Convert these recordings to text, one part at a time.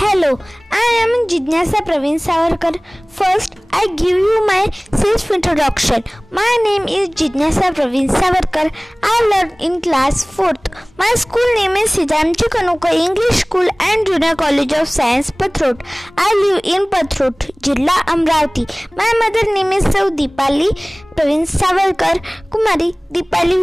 Hello, I am Jidnyasa Praveen Savarkar. First, I give you my self introduction. My name is Jidnyasa Pravin Savarkar. I learn in class 4th. My school name is Sidamchi Kanuka English School and Junior College of Science, Pathrot. I live in Pathrot, Jilla Amravati. My mother name is Sau Deepali Pravin Savarkar. Kumari Deepali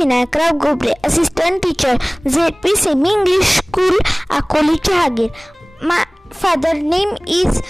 Vinayakrao Gobre, Assistant Teacher, ZP Semi English School, Akoli Chahagir. My father name is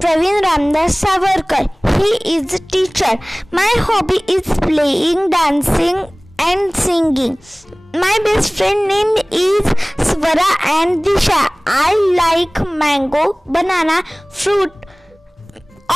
Pravin Ramdas Savarkar. He is a teacher. My hobby is playing, dancing and singing. My best friend name is Swara and Disha. I like mango, banana, fruit,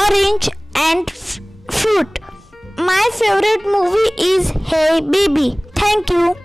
orange and fruit. My favorite movie is Hey Baby. Thank you.